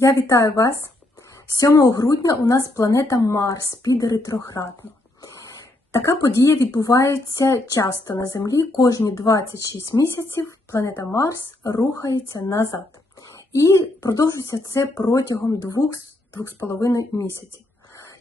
Я вітаю вас! 7 грудня у нас планета Марс піде ретроградно. Така подія відбувається часто на Землі. Кожні 26 місяців планета Марс рухається назад. І продовжується це протягом 2-2,5 місяців.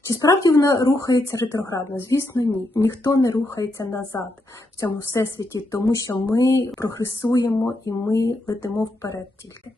Чи справді вона рухається ретроградно? Звісно, ні. Ніхто не рухається назад в цьому всесвіті, тому що ми прогресуємо і ми летимо вперед тільки.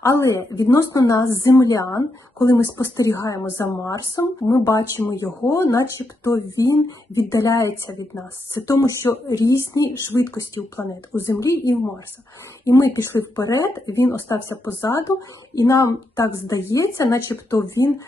Але відносно нас, землян, коли ми спостерігаємо за Марсом, ми бачимо його, начебто він віддаляється від нас. Це тому, що різні швидкості у планет у Землі і у Марса. І ми пішли вперед, він остався позаду, і нам так здається, начебто він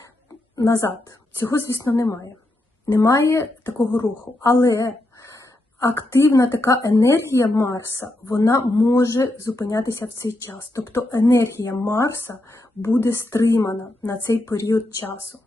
назад. Цього, звісно, немає. Немає такого руху. Але активна така енергія Марса, вона може зупинятися в цей час. Тобто енергія Марса буде стримана на цей період часу.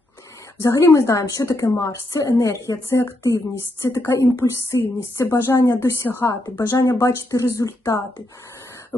Взагалі ми знаємо, що таке Марс. Це енергія, це активність, це така імпульсивність, це бажання досягати, бажання бачити результати,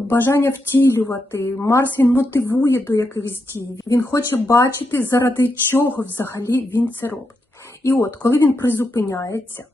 бажання втілювати. Марс він мотивує до якихось дій. Він хоче бачити, заради чого взагалі він це робить. І от, коли він призупиняється,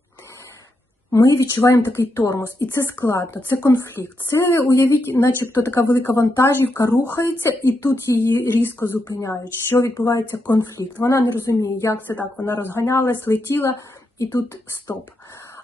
ми відчуваємо такий тормоз, і це складно, це конфлікт. Це уявіть, начебто така велика вантажівка рухається, і тут її різко зупиняють. Що відбувається конфлікт? Вона не розуміє, як це так. Вона розганялась, летіла, і тут стоп.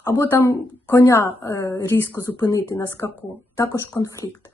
Або там коня е, різко зупинити на скаку. Також конфлікт.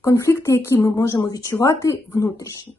Конфлікти, які ми можемо відчувати внутрішні.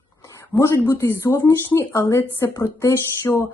Можуть бути і зовнішні, але це про те, що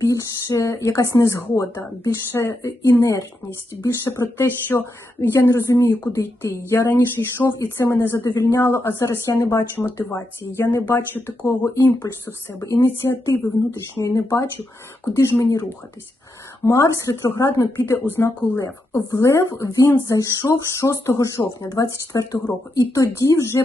більше якась незгода, більше інертність, більше про те, що я не розумію, куди йти. Я раніше йшов і це мене задовільняло, а зараз я не бачу мотивації, я не бачу такого імпульсу в себе, ініціативи внутрішньої не бачу, куди ж мені рухатись. Марс ретроградно піде у знаку Лев. В Лев він зайшов 6 жовтня 24 року, і тоді вже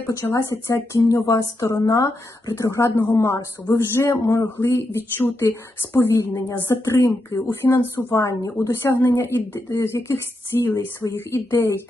почалася ця тіньова сторона ретроградного Марсу. Ви вже могли відчути сповільнення, затримки у фінансуванні, у досягнення іде... якихось цілей своїх ідей,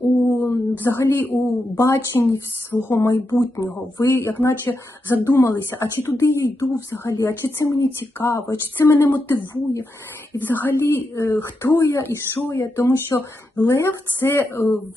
у взагалі у баченні свого майбутнього. Ви, як наче, задумалися, а чи туди я йду взагалі, а чи це мені цікаво, а чи це мене мотивує? І взагалі, е, хто я і що я, тому що Лев це е,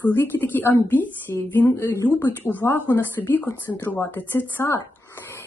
великі такі амбіції. Він е, любить увагу на собі концентрувати. Це цар.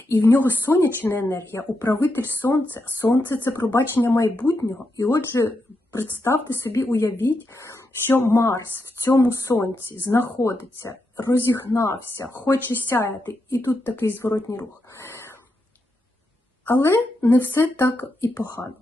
І в нього сонячна енергія, управитель сонця. Сонце це пробачення майбутнього. І отже, представте собі, уявіть, що Марс в цьому сонці знаходиться, розігнався, хоче сяяти, і тут такий зворотній рух. Але не все так і погано.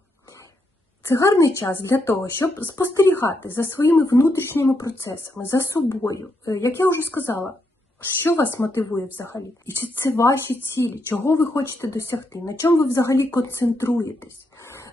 Це гарний час для того, щоб спостерігати за своїми внутрішніми процесами, за собою. Е, Як я вже сказала, що вас мотивує взагалі? І чи це ваші цілі? Чого ви хочете досягти? На чому ви взагалі концентруєтесь?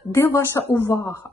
Де ваша увага?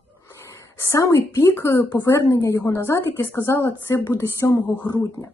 Самий пік е, повернення його назад, як я сказала, це буде 7 грудня.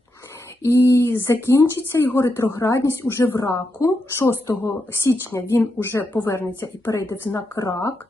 І закінчиться його ретроградність уже в раку. 6 січня він уже повернеться і перейде в знак рак.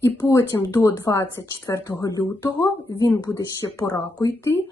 І потім до 24 лютого він буде ще по раку йти.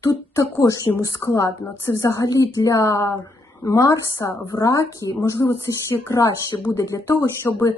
Тут також йому складно. Це взагалі для Марса в ракі, можливо, це ще краще буде для того, щоб е,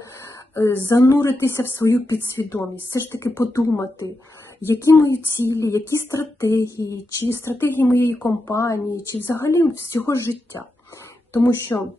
зануритися в свою підсвідомість, все ж таки подумати, які мої цілі, які стратегії, чи стратегії моєї компанії, чи взагалі всього життя. Тому що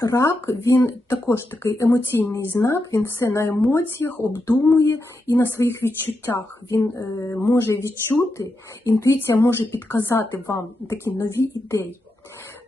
Рак він також такий емоційний знак, він все на емоціях обдумує і на своїх відчуттях. Він е, може відчути, інтуїція може підказати вам такі нові ідеї.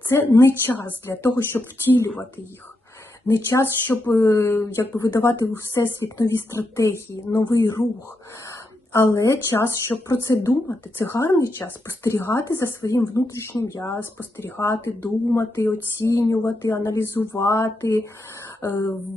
Це не час для того, щоб втілювати їх, не час, щоб е, якби, видавати у всесвіт нові стратегії, новий рух. Але час, щоб про це думати, це гарний час спостерігати за своїм внутрішнім. Я, спостерігати, думати, оцінювати, аналізувати, е,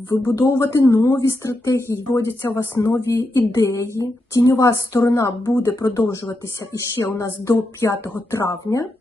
вибудовувати нові стратегії, родяться у вас нові ідеї. Тіньова сторона буде продовжуватися іще у нас до 5 травня,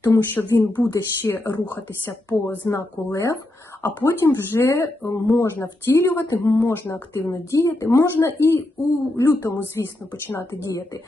тому що він буде ще рухатися по знаку Лев, а потім вже можна втілювати, можна активно діяти, можна і у лютому, звісно, починати діяти.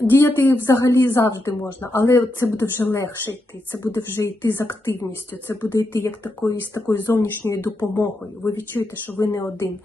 Діяти взагалі завжди можна, але це буде вже легше йти. Це буде вже йти з активністю, це буде йти як такою з такою зовнішньою допомогою. Ви відчуєте, що ви не один,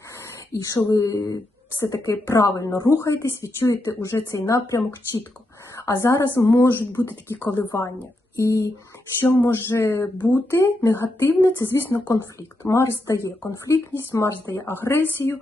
і що ви все-таки правильно рухаєтесь, відчуєте уже цей напрямок чітко. А зараз можуть бути такі коливання. І що може бути негативне, це, звісно, конфлікт. Марс дає конфліктність, Марс дає агресію.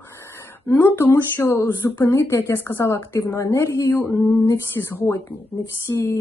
Ну, тому що зупинити, як я сказала, активну енергію не всі згодні, не всі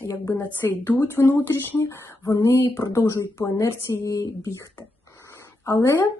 якби на це йдуть внутрішні, вони продовжують по інерції бігти. Але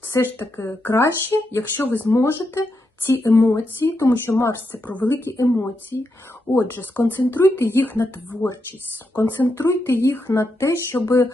все ж таки краще, якщо ви зможете ці емоції, тому що Марс це про великі емоції. Отже, сконцентруйте їх на творчість, сконцентруйте їх на те, щоб е,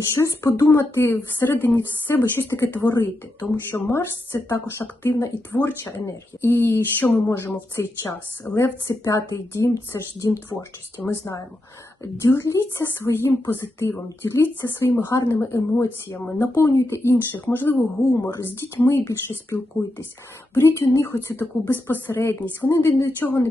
щось подумати всередині себе, щось таке творити, тому що Марс це також активна і творча енергія. І що ми можемо в цей час? Лев це п'ятий дім, це ж дім творчості. Ми знаємо. Діліться своїм позитивом, діліться своїми гарними емоціями, наповнюйте інших, можливо, гумор, з дітьми більше спілкуйтесь, беріть у них оцю таку безпосередність. Вони до чого не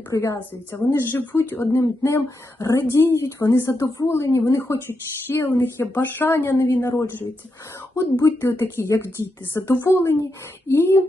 прив'язуються, вони живуть одним днем, радіють, вони задоволені, вони хочуть ще, у них є бажання нові народжуються. От будьте такі, як діти, задоволені і.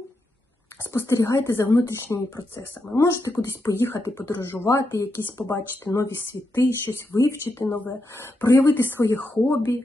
Спостерігайте за внутрішніми процесами. Можете кудись поїхати, подорожувати, якісь побачити нові світи, щось вивчити нове, проявити своє хобі.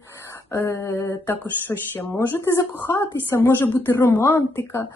Е, також що ще можете закохатися, може бути романтика,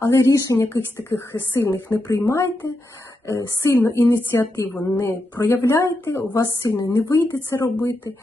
але рішень якихось таких сильних не приймайте, е, сильно ініціативу не проявляйте, у вас сильно не вийде це робити,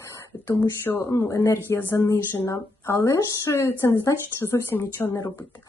тому що ну, енергія занижена. Але ж е, це не значить, що зовсім нічого не робити.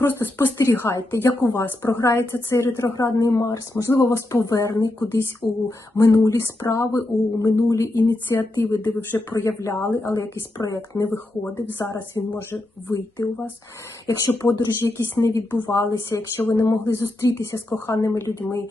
Просто спостерігайте, як у вас програється цей ретроградний Марс. Можливо, вас поверне кудись у минулі справи, у минулі ініціативи, де ви вже проявляли, але якийсь проєкт не виходив. Зараз він може вийти у вас. Якщо подорожі якісь не відбувалися, якщо ви не могли зустрітися з коханими людьми.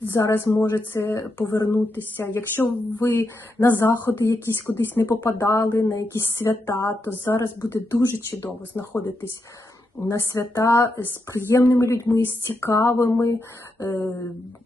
Зараз може це повернутися. Якщо ви на заходи якісь кудись не попадали, на якісь свята, то зараз буде дуже чудово знаходитись на свята з приємними людьми, з цікавими, е,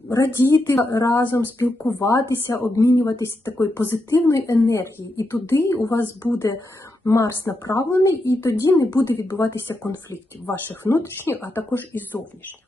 радіти разом, спілкуватися, обмінюватися такою позитивною енергією. І туди у вас буде Марс направлений, і тоді не буде відбуватися конфліктів ваших внутрішніх, а також і зовнішніх.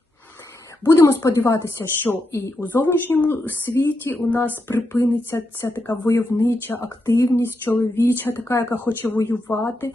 Будемо сподіватися, що і у зовнішньому світі у нас припиниться ця така войовнича активність, чоловіча, така, яка хоче воювати.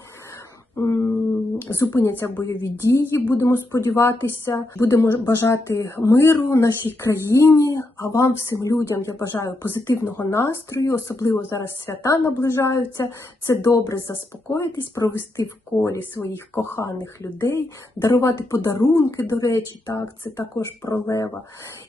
Зупиняться бойові дії, будемо сподіватися. Будемо бажати миру нашій країні. А вам, всім людям, я бажаю позитивного настрою, особливо зараз свята наближаються. Це добре заспокоїтись, провести в колі своїх коханих людей, дарувати подарунки, до речі, так, це також про лева,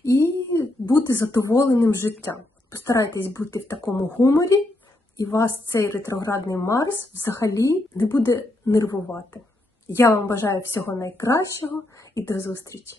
і бути задоволеним життям. Постарайтесь бути в такому гуморі і вас цей ретроградний Марс взагалі не буде нервувати. Я вам бажаю всього найкращого і до зустрічі!